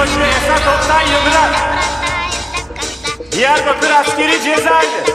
başkanı Esat Oktay Yıldıran. Diyarbakır Askeri Cezaevi.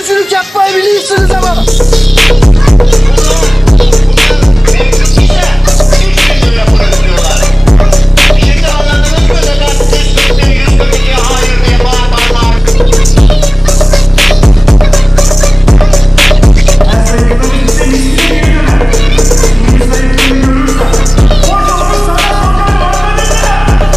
Kötücülük yapmayı bilirsiniz ama.